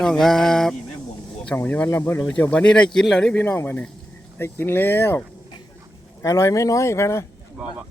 น้องครับนี่แม่บวงบวงสองวันลำเพิ่นเราไปเจอวันนี้ได้กินแล้วนี่พี่น้องวันนี้ได้กินแล้วอร่อยไหม่น้อยพะนะบอกว่า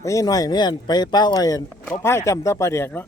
ไปยี่น้อยแม่นไปป้าอ้อยอั่นเขาพายจำตาปลาแดกเนาะ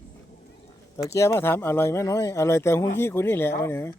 ตัวแกมาถามอร่อยไหมน้อยอร่อยแต่หุ้นขี้กูนี่แหละวันนี้นะ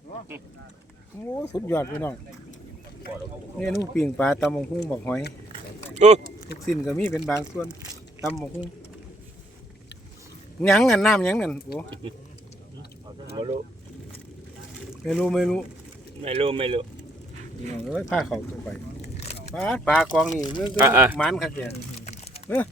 โอ้สุดยอดพี่น้องเมนูปิ้งปลาตำบักหุ่งบักหอยเออทุกสิ่งก็มีเป็นบางส่วนตำบักหุ่งหยังกันน้ำหยังกันโอ้ ไม่รู้ไม่รู้ไม่รู้ไม่รู้ไม่รู้พี่น้องเอ้ยพาเขาตัวไปปลาปลากองนี่เรื่องอะมันคักเนี่ยเอ้อ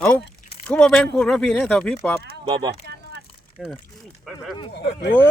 เอาคือบ่แบ่งพูดมาพี่เนี่ยเท่าพี่ปอบบอกบอกโอ้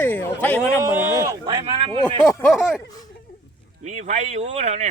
ยเอาไฟมานำมาเลยไฟมานำโอมาเลย้ยมีไฟอยู่แถวนี้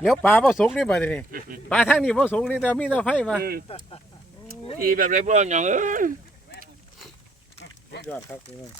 เดี๋ยวปลาบ่สุกนี่บัดนี้ปลาทางนี้บ่สุกนี่แต่มีแต่ไฟมาอืมอีแบบไรพวกอย่างเอ้ยสุด ยอดครับพี่น้อง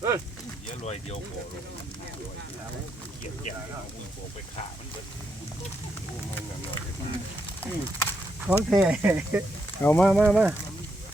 เดี๋ยวรวยเดียวโผล่ลงเกียดเกียดเอามือโผล่ไปขามันเบิดโอเคเอามามามา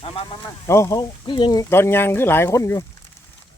มามามามาเอาเขาคือยังตอนยางคือหลายคนอยู่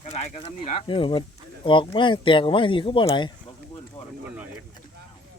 กระไรกันทำนี่ละเออมันออกมาแตกออกมาทีคือบ่หลายบอกกูเพื่อนพ่อแล้วมันหน่อย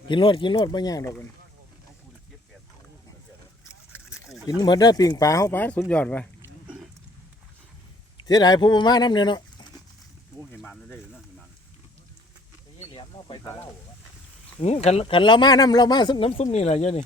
กินรสกินรสบ่ยากดอกกัน กินเหมือนได้อปิ่งปลาเขาปลาสุดยอดว่ะเสียดายผู้บ่มาน้ำเนี่ยเนาะกูเห็นมันได้อยู่นะเห็นมันอืมกันกันเรามาน้ำเรามาซุปน้ำซุปนี่แหละเยอะนี่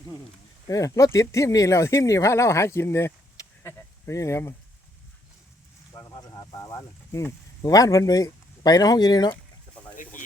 เออเราติดทีมนี่แล้วทีมนี่พาเราหากินเนี่ยนี่เนี่ยมันปลาสภาพไปหาปลาบ้านหมู่บ้านเพิ่นไปไปน้ำห้องอยู่นี่เนาะปลาไหลไอ้กี่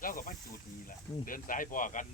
แล้วก็มาจูดนี่แหละเดินสายพอกัน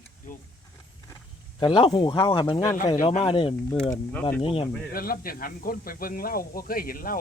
อยู่กันเล่าหูข้าวค่ะมันงานไก่เรามาเนี่ยเบื่อบ้านนี้ยังเดินรับจังหันคนไปเบิ่งเหล้าก็เคยเห็นเหล้า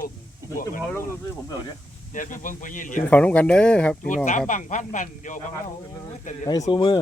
พวกเขาลงซื้อผมเดี๋ยวนี้เดี๋ยวไปเบิ่งไปยี่เหลีกิยนข้าวน้ำกันเด้อครับจูพี่ดน้องสามครับ บังพันบันเดียวของเราไปสู้มือ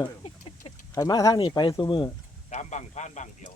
ใครมาทางนี้ไปสู้มือสามบังพันบังเดียว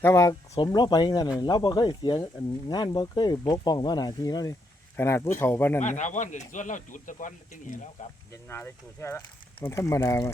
แต่ว่าสมเราไปจังซั่นน่ะเราบ่เคยเสียอันงานบ่เคยบกป้องว่าหน้าที่เราเลยขนาดผู้เฒ่าปานนั้นมานะถาวรก็สิส่วนเราจุดตะกอนจังนี้แล้วครับเย็นนาได้ชูแช่แล้วมันธรรมดามา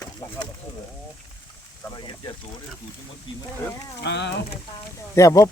ทำไมเจ็ดสูได้จูดทั้งหมดปีมันอ้าวแซ่บบ่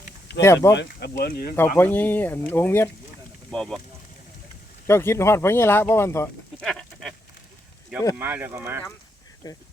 แซ่บบ่บัวอยู่เฒ่าพ่อนี้อันองค์เวียดบอกบอกเจ้าคิดฮอดพ่อนี้ละบ่วันเถาะเดี๋ยวก็มาเดี๋ยวก็มา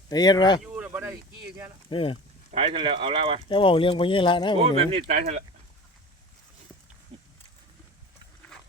ไอ้เฮ็ดว่าอยู่แล้วบ่ได้กี้แค่นั้นเออตายซะแล้วเอาแล้ววะเจ้าเว้าเรื่องพ่อนี้ละนะโอ้บ่ยแบนี่บนี้ตายซะแล้ว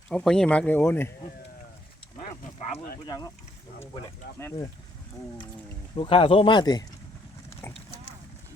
เอาพ่อนี้มักเลยโอ้นี่มาปลาเพื่อนกูยังเนาะแม่น ลูกค้าโทรมาติ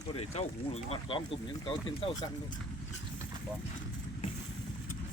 ก็ได้เจ้าหูหรือว่าสองตุ่มยังเจ้าเทียนเจ้าสั่ง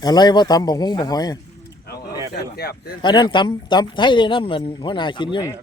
อะไรบ่ตำบักฮุงบักหอยอะเอาแซ่บแซ่บอันนั้นตำตำไทยเลยนะมันหัวหน้ากินอยู่นี่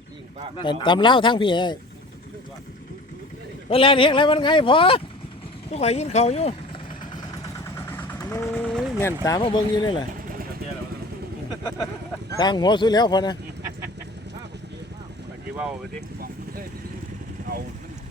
แต่ตำลาวทางพี่ไอ้เวลาเฮ็ดอะไรมันไงพอทุกข่อยกินข้าวอยู่โอ้ยแม่นตามมาเบิ่งอยู่นี่แหละสร้างหัวสุดแล้วพอนะ กี่ว่าไปดิเอา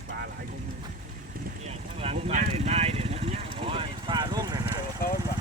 ปลาหลายคนข้างหลังปลาเนี่ยตายเนี่ยโอ้ยปลาล่วงน่ะนะต้นแบบ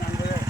นั่งไปเลย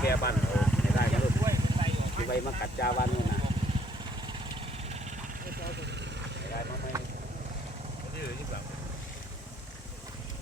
แกบันโอ้ไม่ได้ครับไปมากัดจาวันนู่นนะได้มาไหม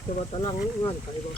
จะว่าตะลังงานไก่บ่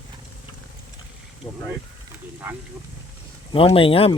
บอกไหนดินทางน้องไม่งาม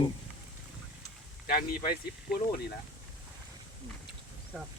จากนี้ไปสิบกิโลนี่แหละ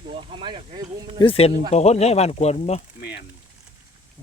บัวเขามาจากให้บุ้มหรือเส้นตัวคนใช้บ้านกวดบ่แมน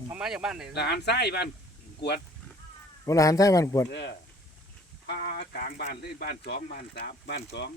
เขามาจากบ้านไหนทหารไส้บ้านกวดโบราณใช้บ้านกวดเออพากลางบ้านเลยบ้านสองบ้านสามบ้านสอง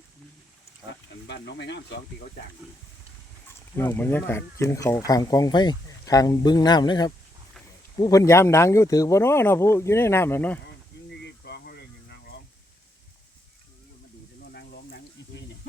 อันบ้านน้องไม่งามสองที่เขาจ้างน้องบรรยากาศกินข้าวข้างกองไฟข้างบึงน้ำเลยครับ ผู้เพิ่นยามดังอยู่ถือบ่เนาะเนาะผู้อยู่ในน้ำน่ะเนาะ มาดูจะโน่นนั่งร้องนั่งอีพีเนี่ย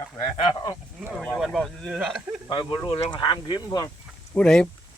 รักแล้ววันบอกซื้อไปบรูต้องถามคิมพวกผู้ใด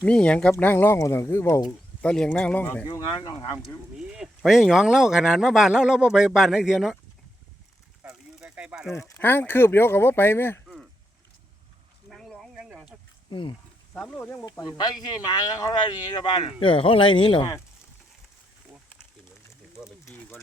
มีหยังกับนางร้องบ่ต้องคือเว้าตะเลียงนางร้องแต่คิวงานต้องถามคิมมีไปหยองเล่าขนาดมาบ้านเราเราบ่ไปบ้านนักเทียนเนาะอยู่ใกล้ๆบ้านเอเราอห้างคืบเดียวก็บ่ไปแม่นั่งร้องยังเดี๋ยวอืมสามโลยังบ่ไปไปขี่มายังเขาได้ดีชาวบ้านเออเขาไล่หนี้เหรอว่าไปขี่ก่อน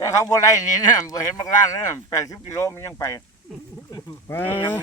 แต่เขาบ่ไล่นี่นะบ่เห็นบักล้านเลยแปดสิบกิโลมันยังไปว้ายัง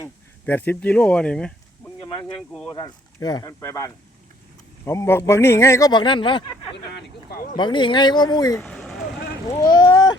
แปดสิบกิโลนี่ไหมมึงจะมาเห็นกูท่านเออท่านไปบ้านผมบอกบักนี่ไงก็บักนั่นวะเออนานี่คือเป่าบักนี่ไงก็มุ้ยโอ้ย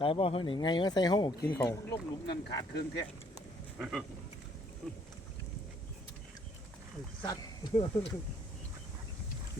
ตายบ่เขานี่ไงว่าใส่ห้องกินของลงหลุมนั่นขาดเครื่องแค่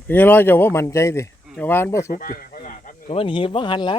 เป็นยังร้อยเจ้าว่ามั่นใจดิเจ้าวานบ่สุกดิ ก็มันหีบบังหันละ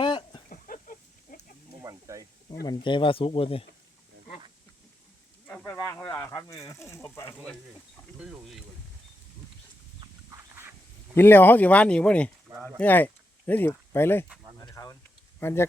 บ่มั่นใจบ่มั่นใจว่าสุกบ่ดิไปบ้านเขาล่ะครับนี่บ่ไปเลยกินแล้วเขาสิวานอีกบ่นี่ไม่ใช่เดี๋ยวสิไปเลยมันจะ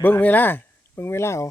เบิ่งเวลาเบิ่งเวลาเอา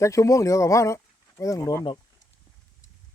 จักชั่วโมงเดียวก็พอเนาะบ่ต้องโดนดอก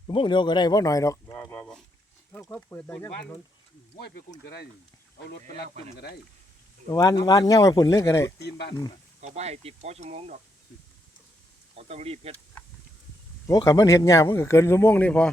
ชั่วโมงเดียวก็ได้บ่หน่อยดอกบ่บ่บ่เขาเขาเปิดได้ยังถนนห้วยไปคุณก็ได้ เอารถไปรับคุณก็ได้ วานวานเงาไปฝุ่นเลยก็ได้ตีนบ้านเขาบ่ให้ติดพอชั่วโมงดอกเขาต้องรีบเฮ็ดโอ้ขับมันเห็ดยากมันก็เกินชั่วโมงนี่พอ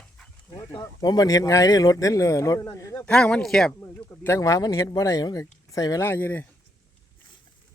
โอ้ตเพราะมันเห็ดง่ายได้รถเด็ดเลยรถทางมันแคบมืออยู่กับเบียจังร์หวะมันเห็ดบ่ได้มันก็ใส่เวลาอยู่ดิ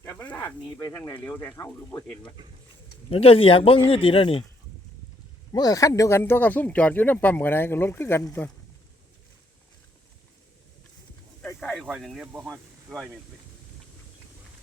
แต่มันลากหนีไปทางไหนเร็วแต่เขาคือบ่เห็นว่ามันจะสิอยากเบิ่งอยู่ติแล้วนี่มันก็คันเดียวกันตัวกับซุ่มจอดอยู่น้ำปั๊มก็ได้ก็รถคือกันตัวใกล้ๆข่อยอย่างเนี้ยบ่ฮอดร้อยเมตรเลย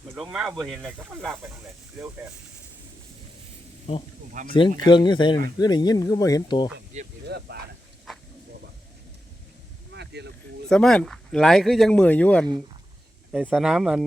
มันลงมาบ่เห็นเลยก็มันลากไปทางไหนเร็วแต่เสียงเครื่องอยู่ใส่นี่คือได้ยินคือบ่เห็นตัวเยียบเรือปลาน่ะมาเตียละปูสามารถหลายคือยังมืออยู่อันไอสนามอัน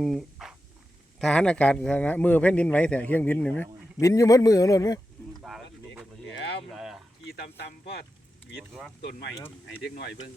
ทหารอากาศสนามมือแผ่นดินไหวแต่เครื่องบินเห็นไหมบินอยู่หมดมือเอารถไหมปลาเดี๋ยวขี่ตำตำๆพอดหวีดต้นไม้ให้เด็กน้อยเบิ่ง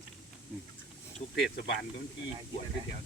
ทุกเทศบาลต้องขี่กวดไปเดียว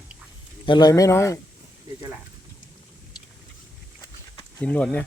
อร่อยไม่น้อยเดี๋ยวจะลา กกินรวดเนี่ย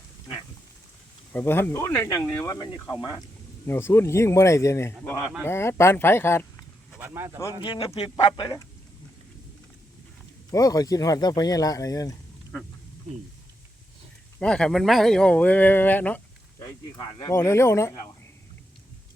ไปบ่ทันรู้ในอย่างนี้ว่ามันนี่เข้ามาเหนียวซูนยิงบ่ได้เดี๋ยวนี้ตะวันมาปาดปานไฟขาดตะวันมาตะต้วันนยิงก็พลิกปั๊บไปเลยโอ้ยขอยคิดฮอดแต่พญาละอะไรนั่นมาขันมันมาก็อยู่แวะแวะแวะเนาะ ใจที่ขาดแล้วบอกเร็วๆเนอะ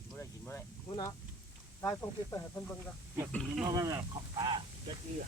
บ่ได้กินบ่ได้นู่นนะตายส่งคลิปไปให้เพิ่นเบิ่งกันบ่ไม่ไม่ขอบตาจะเชื่อ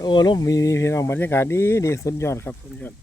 โอ้ลมมีมีพี่น้องบรรยากาศดีดีสุดยอดครับสุดยอด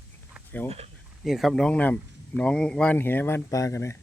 เดี๋ยว นี่ครับน้องน้ำน้องว่านแหว่านปลากันเลย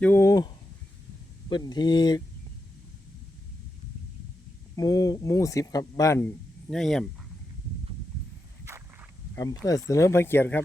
อยู่พื้นที่มูมูสิบครับบ้านย่าเยี่ยมอำเภอเสริมพระเกียรติครับ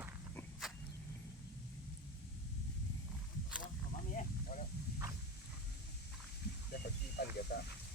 เอาเป็น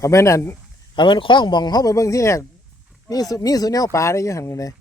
อันเอาเป็นคล้องบ่องเข้าไปเบิ่งที่แรกมีสุมีสุแนวปลาได้อยังหันกันเลย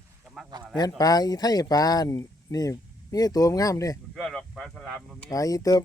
แม่นปลาอีไทยปลาอันนี่มีตัวงามเด้เชื่อหรอกปลาสลามมันมีปลาอีเติบ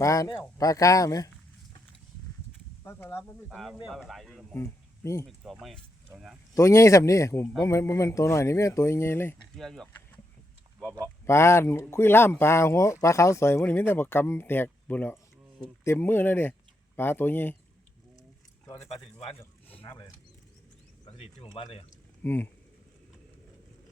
ปลาปลากาไหมปลาสลับมันมีปลาแต่มีแมวหลายนี่มีต่อไม้ต่อหยังตัวใหญ่สับนี่ผมบ่แมันบ่แมันตัวน้อยนี่ไม่ตัวใหญ่เลยเชื่ออยู่บ่บ่ปลาคุยล่ามปลาหัวปลาขาวสวยมันนี่มีแต่บักกำแตกบุญแล้วเต็มมือเลยเด้ ปลาตัวใหญ่ตอนในปลาสลิดหวานกับผมน้ำเลยปลาสลิดที่ผมบ้านเลยอะอืม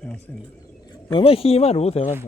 เอาเส้นเหมือนไม่ขี่มาดูเถอะมัน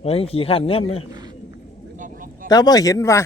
ไว้ขี่ขันเนี่ยมั้ยแต่ว่าเห็นว่า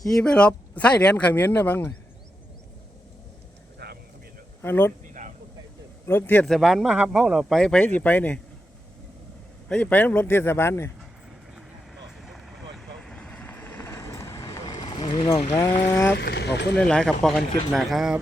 ขี่ไปรอบไส้แดนเขมิ้นนะบังเอารถ รถเทศบาลมาหับเขาเราไปไปสิไปนี่ไปสิไปรถเทศบาลนี่พี่น้องครับ ขอบคุณหลาย ๆ ครับพอกันคลิปหนาครับ